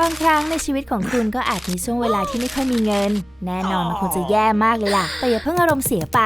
บางครั้งในชีวิตของคุณก็อาจมีช่วงเวลาที่ไม่ค่อยมีเงิน แน่นอนมันคงจะแย่มากเลยล่ะ แต่อย่าเพิ่งอารมณ์เสียไป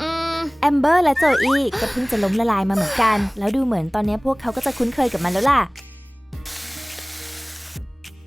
อืมแอมเบอร์และโจอี้ก็เพิ่งจะล้มละลายมาเหมือนกัน แล้วดูเหมือนตอนนี้พวกเขาก็จะคุ้นเคยกับมันแล้วล่ะ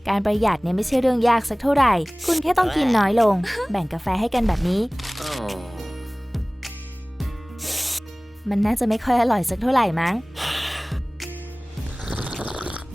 การประหยัดเนี่ยไม่ใช่เรื่องยากสักเท่าไหร่ คุณแค่ต้องกินน้อยลง แบ่งกาแฟให้กันแบบนี้ มันน่าจะไม่ค่อยอร่อยสักเท่าไหร่มั้ง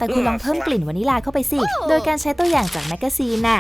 แต่คุณลองเพิ่มกลิ่นวานิลาเข้าไปสิ โดยการใช้ตัวอย่างจากแมกกาซีนน่ะ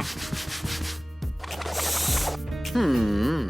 Hmm.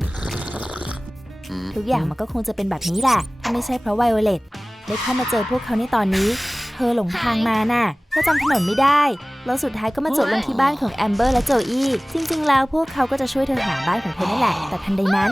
ทุกอย่างมันก็คงจะเป็นแบบนี้แหละ ถ้าไม่ใช่เพราะไวโอเลตได้เข้ามาเจอพวกเขาในตอนนี้ เธอหลงทางมาน่ะเธอจำถนนไม่ได้ แล้วสุดท้ายก็มาจบลงที่บ้านของแอมเบอร์และโจอี้ จริง ๆ แล้วพวกเขาก็จะช่วยเธอหาบ้านของเธอนั่นแหละ แต่ทันใดนั้น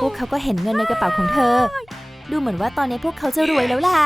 พวกเขาก็เห็นเงินในกระเป๋าของเธอ ดูเหมือนว่าตอนนี้พวกเขาจะรวยแล้วล่ะ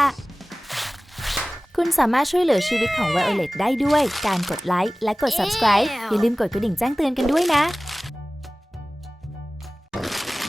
คุณสามารถช่วยเหลือชีวิตของไวโอเลตได้ด้วยการกดไลค์และกด subscribe อย่าลืมกดกระดิ่งแจ้งเตือนกันด้วยนะ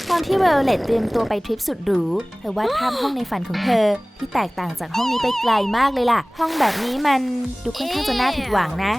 ตอนที่ไวโอเลตเตรียมตัวไปทริปสุดหรู เธอวาดภาพห้องในฝันของเธอ ที่แตกต่างจากห้องนี้ไปไกลมากเลยล่ะ ห้องแบบนี้มันดูค่อนข้างจะน่าผิดหวังนะ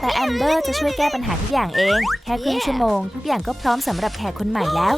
แต่แอมเบอร์จะช่วยแก้ปัญหาทุกอย่างเอง แค่ครึ่งชั่วโมง ทุกอย่างก็พร้อมสำหรับแขกคนใหม่แล้ว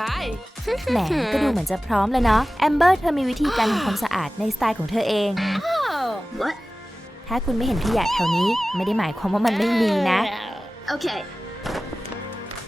บาย แหมก็ดูเหมือนจะพร้อมแล้วเนาะแอมเบอร์เธอมีวิธีการทำความสะอาดในสไตล์ของเธอเอง What ถ้าคุณไม่เห็นขยะแถวนี้ ไม่ได้หมายความว่ามันไม่มีนะ Okay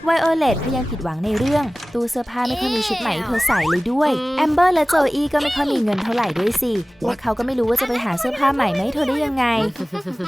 ไวโอเลตก็ยังผิดหวังในเรื่อง ตู้เสื้อผ้าไม่ค่อยมีชุดใหม่ให้เธอใส่เลยด้วยแอมเบอร์และโจอี้ก็ไม่ค่อยมีเงินเท่าไหร่ด้วยสิพวกเขาก็ไม่รู้ว่าจะไปหาเสื้อผ้าใหม่มาให้เธอได้ยังไง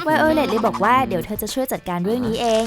ไวโอเลตเลยบอกว่าเดี๋ยวเธอจะช่วยจัดการเรื่องนี้เอง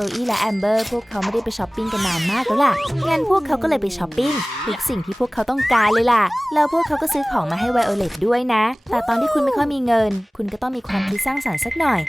โจอี้และแอมเบอร์พวกเขาไม่ได้ไปช้อปปิ้งกันนานมากแล้วล่ะ งั้นพวกเขาก็เลยไปช้อปปิ้งทุกสิ่งที่พวกเขาต้องการเลยล่ะ แล้วพวกเขาก็ซื้อของมาให้ไวโอเลตด้วยนะ แต่ตอนที่คุณไม่ค่อยมีเงิน คุณก็ต้องมีความคิดสร้างสรรค์สักหน่อย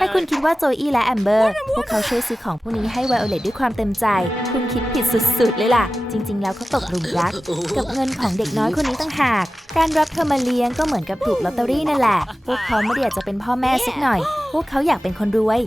ถ้าคุณคิดว่าโจอี้และแอมเบอร์ พวกเขาช่วยซื้อของพวกนี้ให้ไวโอเลตด้วยความเต็มใจ คุณคิดผิดสุดๆ เลยล่ะ จริง ๆ แล้วเขาตกหลุมรัก กับเงินของเด็กน้อยคนนี้ต่างหาก การรับเธอมาเลี้ยงก็เหมือนกับถูกลอตเตอรี่นั่นแหละ พวกเขาไม่ได้อยากจะเป็นพ่อแม่สักหน่อย พวกเขาอยากเป็นคนรวย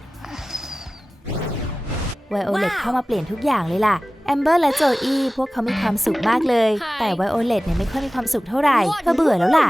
ไวโอเลตเข้ามาเปลี่ยนทุกอย่างเลยล่ะ แอมเบอร์และโจอี้พวกเขามีความสุขมากเลย แต่ไวโอเลตเนี่ยไม่ค่อยมีความสุขเท่าไหร่เธอเบื่อแล้วล่ะ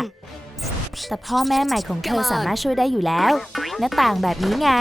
แต่พ่อแม่ใหม่ของเธอสามารถช่วยได้อยู่แล้ว หน้าต่างแบบนี้ไง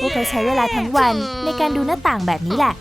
พวกเขาใช้เวลาทั้งวันในการดูหน้าต่างแบบนี้แหละ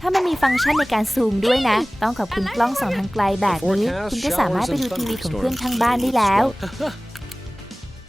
ถ้ามันมีฟังก์ชันในการซูมด้วยนะ ต้องขอบคุณกล้องส่องทางไกลแบบนี้ คุณก็สามารถไปดูทีวีของเพื่อนข้างบ้านได้แล้ว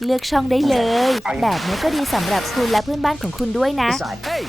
เลือกช่องได้เลย แบบนี้ก็ดีสำหรับคุณและเพื่อนบ้านของคุณด้วยนะ Hey.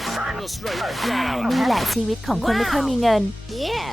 นี่แหละชีวิตของคนไม่ค่อยมีเงิน Yeah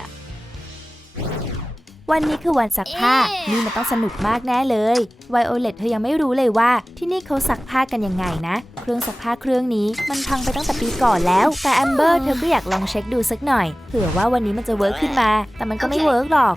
วันนี้คือวันซักผ้า นี่มันต้องสนุกมากแน่เลยไวโอเลตเธอยังไม่รู้เลยว่าที่นี่เขาซักผ้ากันยังไงนะ เครื่องซักผ้าเครื่องนี้มันพังไปตั้งแต่ปีก่อนแล้ว แต่แอมเบอร์เธอก็อยากลองเช็คดูสักหน่อย เผื่อว่าวันนี้มันจะเวิร์กขึ้นมา แต่มันก็ไม่เวิร์กหรอก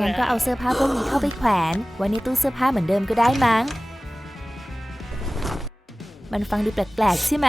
งั้นก็เอาเสื้อผ้าพวกนี้เข้าไปแขวนไว้ในตู้เสื้อผ้าเหมือนเดิมก็ได้มั้ง มันฟังดูแปลกๆใช่ไหม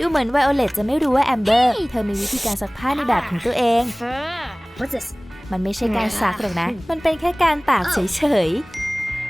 ดูเหมือนไวโอเลตจะไม่รู้ว่าแอมเบอร์เธอมีวิธีการซักผ้าในแบบของตัวเอง What's this มันไม่ใช่การซักหรอกนะ มันเป็นแค่การตากเฉย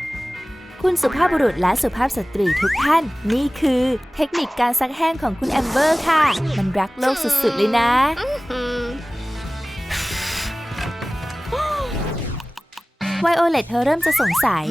ๆ คุณสุภาพบุรุษและสุภาพสตรีทุกท่าน นี่คือเทคนิคการซักแห้งของคุณแอมเบอร์ค่ะ มันรักโลกสุดๆเลยนะ ไวโอเลตเธอเริ่มจะสงสัย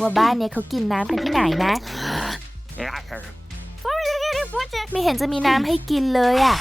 ว่าบ้านเนี้ยเขากินน้ำกันที่ไหนนะ ไม่เห็นจะมีน้ำให้กินเลยอะ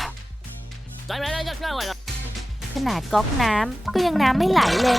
ขนาดก๊อกน้ำก็ยังน้ำไม่ไหลเลย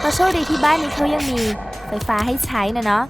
แต่โชคดีที่บ้านนี้เขายังมีไฟฟ้าให้ใช้นะเนาะ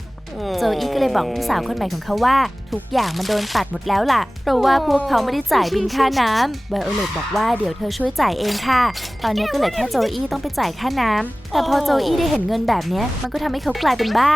โจอี้ก็เลยบอกลูกสาวคนใหม่ของเขาว่า ทุกอย่างมันโดนตัดหมดแล้วล่ะ เพราะว่าพวกเขาไม่ได้จ่ายบินค่าน้ำไวโอเลตบอกว่าเดี๋ยวเธอช่วยจ่ายเองค่ะ ตอนนี้ก็เหลือแค่โจอี้ต้องไปจ่ายค่าน้ำแต่พอโจอี้ได้เห็นเงินแบบเนี้ยมันก็ทำให้เขากลายเป็นบ้า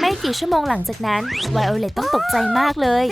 ไม่กี่ชั่วโมงหลังจากนั้นไวโอเลตต้องตกใจมากเลย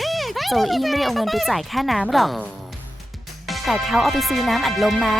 โจอี้ไม่ได้เอาเงินไปจ่ายค่าน้ำหรอก แต่เขาเอาไปซื้อน้ำอัดลมมา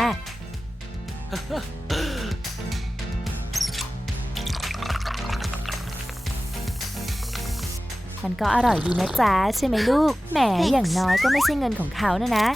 มันก็อร่อยดีนะจ๊ะ ใช่ไหมลูก แหมอย่างน้อยก็ไม่ใช่เงินของเขานะนะ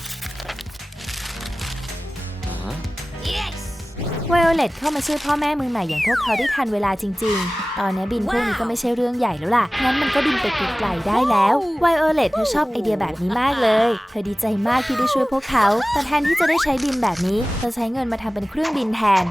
เลตเข้ามาช่วยพ่อแม่มือใหม่อย่างพวกเขาได้ทันเวลาจริง ๆ ตอนนี้บินพวกนี้ก็ไม่ใช่เรื่องใหญ่แล้วล่ะ งั้นมันก็บินไปไกลๆได้แล้วไวโอเลตเธอชอบไอเดียแบบนี้มากเลย เธอดีใจมากที่ได้ช่วยพวกเขา แต่แทนที่จะได้ใช้บินแบบนี้ เธอใช้เงินมาทำเป็นเครื่องบินแทน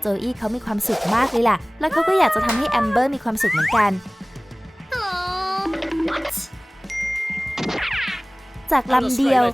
โจอี้เขามีความสุขมากเลยล่ะ แล้วเขาก็อยากจะทำให้แอมเบอร์มีความสุขเหมือนกัน What? จากลำเดียว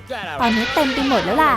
ตอนนี้เต็มไปหมดแล้วล่ะ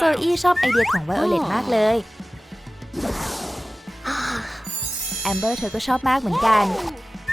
โจอี้ชอบไอเดียของไวโอเลตมากเลย อมเบอร์เธอก็ชอบมากเหมือนกัน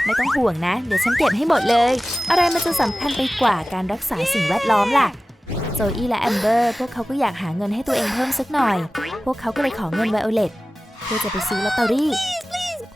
ไม่ต้องห่วงนะ เดี๋ยวฉันเก็บให้หมดเลย อะไรมันจะสำคัญไปกว่าการรักษาสิ่งแวดล้อมล่ะโจอี้และแอมเบอร์พวกเขาก็อยากหาเงินให้ตัวเองเพิ่มสักหน่อย พวกเขาก็เลยขอเงินไวโอเลตเพื่อจะไปซื้อลอตเตอรี่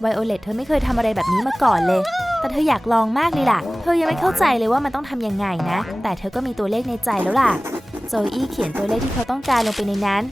ไวโอเลตเธอไม่เคยทำอะไรแบบนี้มาก่อนเลย แต่เธออยากลองมากเลยล่ะ เธอยังไม่เข้าใจเลยว่ามันต้องทำยังไงนะ แต่เธอก็มีตัวเลขในใจแล้วล่ะ โจอี้เขียนตัวเลขที่เขาต้องการลงไปในนั้น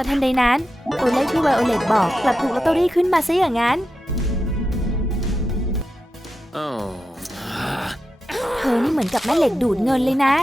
แต่ทันใดนั้นตัวเลขที่ไวโอเลตบอกกลับถูกลอตเตอรี่ขึ้นมาซะอย่างนั้น Oh. เธอนี่เหมือนกับแม่เหล็กดูดเงินเลยนะ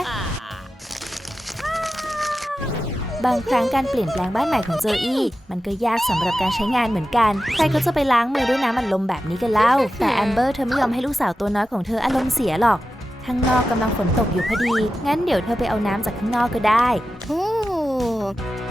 บางครั้งการเปลี่ยนแปลงบ้านใหม่ของโจอี้มันก็ยากสำหรับการใช้งานเหมือนกัน ใครเขาจะไปล้างมือด้วยน้ำอัดลมแบบนี้กันเล่า แต่แอมเบอร์เธอไม่ยอมให้ลูกสาวตัวน้อยของเธออารมณ์เสียหรอก ข้างนอกกำลังฝนตกอยู่พอดี งั้นเดี๋ยวเธอไปเอาน้ำจากข้างนอกก็ได้ Ooh.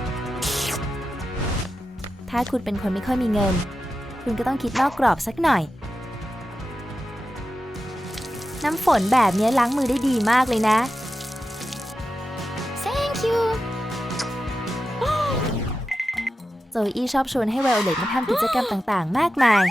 ถ้าคุณเป็นคนไม่ค่อยมีเงิน คุณก็ต้องคิดนอกกรอบสักหน่อย น้ำฝนแบบนี้ล้างมือได้ดีมากเลยนะ Thank you. โจอี้ชอบชวนให้ไวโอเลตมาทำกิจกรรมต่างๆ มากมาย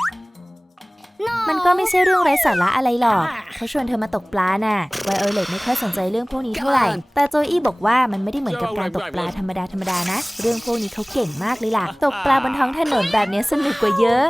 มันก็ไม่ใช่เรื่องไร้สาระอะไรหรอก เขาชวนเธอมาตกปลาน่ะไวโอเลตไม่ค่อยสนใจเรื่องพวกนี้เท่าไหร่ แต่โจอี้บอกว่ามันไม่ได้เหมือนกับการตกปลาธรรมดาธรรมดานะ เรื่องพวกนี้เขาเก่งมากเลยล่ะ ตกปลาบนท้องถนนแบบนี้สนุกกว่าเยอะ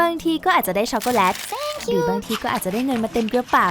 บางทีก็อาจจะได้ช็อกโกแลต หรือบางทีก็อาจจะได้เงินมาเต็มกระเป๋า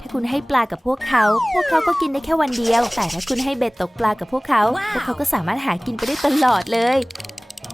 ถ้าคุณให้ปลากับพวกเขา พวกเขาก็กินได้แค่วันเดียว แต่ถ้าคุณให้เบ็ดตกปลากับพวกเขา พวกเขาก็สามารถหากินไปได้ตลอดเลย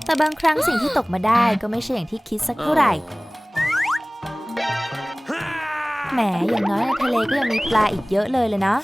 แต่บางครั้งสิ่งที่ตกมาได้ก็ไม่ใช่อย่างที่คิดสักเท่าไหร่ แหมอย่างน้อยในทะเลก็ยังมีปลาอีกเยอะเลยเลยเนาะ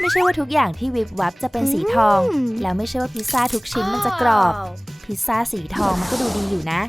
ไม่ใช่ว่าทุกอย่างที่วิบวับจะเป็นสีทอง แล้วไม่ใช่ว่าพิซซ่าทุกชิ้นมันจะกรอบ พิซซ่าสีทองมันก็ดูดีอยู่นะ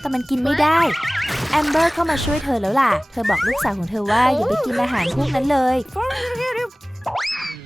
แต่มันกินไม่ได้แอมเบอร์เข้ามาช่วยเธอแล้วล่ะ เธอบอกลูกสาวของเธอว่าอย่าไปกินอาหารพวกนั้นเลย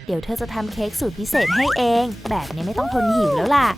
เดี๋ยวเธอจะทำเค้กสูตรพิเศษให้เอง แบบนี้ไม่ต้องทนหิวแล้วล่ะ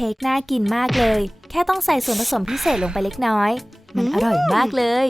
ค้กน่ากินมากเลย แค่ต้องใส่ส่วนผสมพิเศษลงไปเล็กน้อย มันอร่อยมากเลย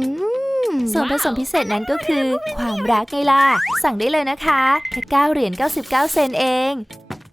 Mm. ส่วนผสมพิเศษนั้นก็คือ ความรักไงล่ะ สั่งได้เลยนะคะแค่9เหรียญ99 เซนต์เอง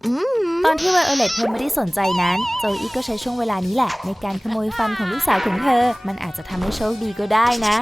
Mm. ตอนที่ไวโอเลตเธอไม่ได้สนใจนั้น โจอี้ก็ใช้ช่วงเวลานี้แหละ ในการขโมยฟันของลูกสาวของเธอ มันอาจจะทำให้โชคดีก็ได้นะ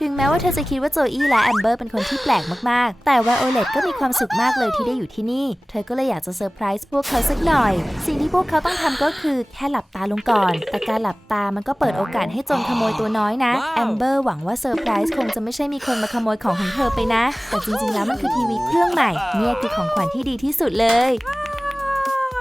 ถึงแม้ว่าเธอจะคิดว่าโจอี้และแอมเบอร์เป็นคนที่แปลกมากๆ แต่ไวโอเลตก็มีความสุขมากเลยที่ได้อยู่ที่นี่ เธอก็เลยอยากจะเซอร์ไพรส์พวกเขาสักหน่อย สิ่งที่พวกเขาต้องทำก็คือแค่หลับตาลงก่อน แต่การหลับตามันก็เปิดโอกาสให้โจรขโมยตัวน้อยนะว้าวแอมเบอร์หวังว่าเซอร์ไพรส์คงจะไม่ใช่มีคนมาขโมยของของเธอไปนะ แต่จริงๆแล้วมันคือทีวีเครื่องใหม่เนี่ยคือของขวัญที่ดีที่สุดเลย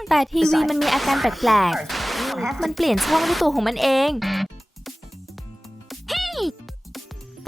แต่ทีวีมันมีอาการแปลกๆมันเปลี่ยนช่องด้วยตัวของมันเอง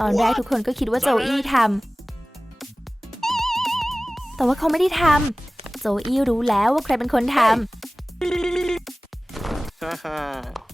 ตอนแรกทุกคนก็คิดว่าโจอี้ทำแต่ว่าเขาไม่ได้ทำโจอี้รู้แล้วว่าใครเป็นคนทำ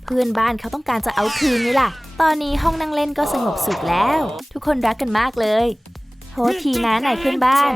เพื่อนบ้านเขาต้องการจะเอาคืนนี่ล่ะ ตอนนี้ห้องนั่งเล่นก็สงบสุขแล้ว ทุกคนรักกันมากเลยโทษทีนะนายเพื่อนบ้าน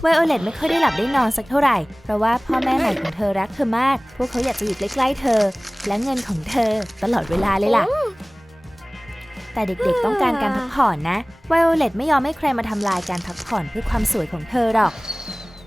ไวโอเลตไม่ค่อยได้หลับได้นอนสักเท่าไหร่ เพราะว่าพ่อแม่ใหม่ของเธอรักเธอมาก พวกเขาอยากจะอยู่ใกล้ๆเธอ และเงินของเธอตลอดเวลาเลยล่ะ แต่เด็กๆต้องการการพักผ่อนนะไวโอเลตไม่ยอมให้ใครมาทำลายการพักผ่อนเพื่อความสวยของเธอหรอก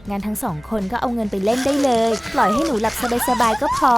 งานทั้งสองคนก็เอาเงินไปเล่นได้เลย ปล่อยให้หนูหลับสบายๆก็พอ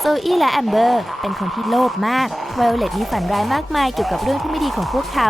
โจอี้และแอมเบอร์เป็นคนที่โลภมากไวโอเลตมีฝันร้ายมากมายเกี่ยวกับเรื่องที่ไม่ดีของพวกเขา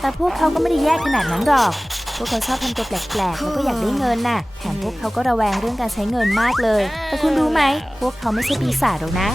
แต่พวกเขาก็ไม่ได้แย่ขนาดนั้นหรอก พวกเขาชอบทำตัวแปลกๆแล้วก็อยากได้เงินน่ะ แถมพวกเขาก็ระแวงเรื่องการใช้เงินมากเลย แต่คุณรู้ไหม พวกเขาไม่ใช่ปีศาจหรอกนะ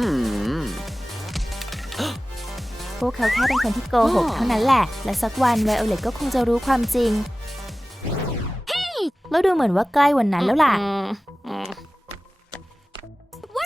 Hmm. พวกเขาแค่เป็นคนที่โกหกเท่านั้นแหละ และสักวันไวโอเลตก็คงจะรู้ความจริง แล้วดูเหมือนว่าใกล้วันนั้นแล้วล่ะ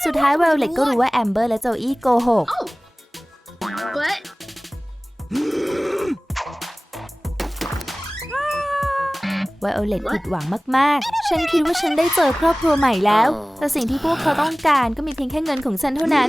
สุดท้ายไวโอเลตก็รู้ว่าแอมเบอร์และโจอี้โกหก ไวโอเลตผิดหวังมากๆ ฉันคิดว่าฉันได้เจอครอบครัวใหม่แล้ว แต่สิ่งที่พวกเขาต้องการก็มีเพียงแค่เงินของฉันเท่านั้น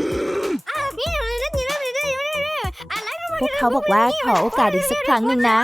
พวกเขาบอกว่าขอโอกาสอีกสักครั้งหนึ่งนะ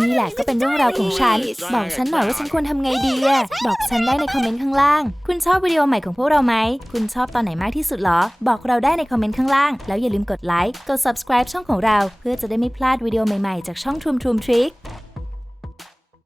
นี่แหละก็เป็นเรื่องราวของฉัน บอกฉันหน่อยว่าฉันควรทำไงดีอะบอกฉันได้ในคอมเมนต์ข้างล่าง คุณชอบวิดีโอใหม่ของพวกเราไหม คุณชอบตอนไหนมากที่สุดเหรอ บอกเราได้ในคอมเมนต์ข้างล่าง แล้วอย่าลืมกดไลค์ กด subscribe ช่องของเรา เพื่อจะได้ไม่พลาดวิดีโอใหม่ๆ จากช่อง Troom Troom Trick